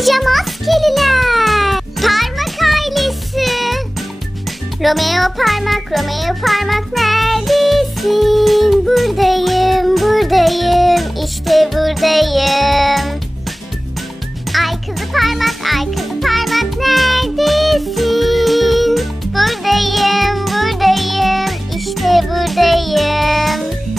Pijama askeriler. Parmak ailesi. Romeo parmak, Romeo parmak neredesin? Buradayım, buradayım, işte buradayım. Ay kızı parmak, ay kızı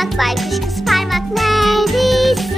parmak baykuş kız parmak neredesin?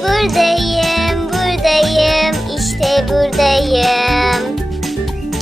Buradayım, buradayım, işte buradayım.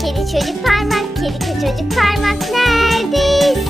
Kedi çocuk parmak, kedi çocuk parmak neredesin?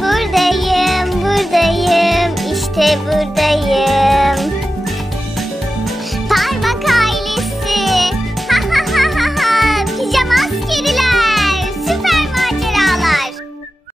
Buradayım, buradayım, işte buradayım.